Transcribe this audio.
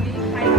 Okay.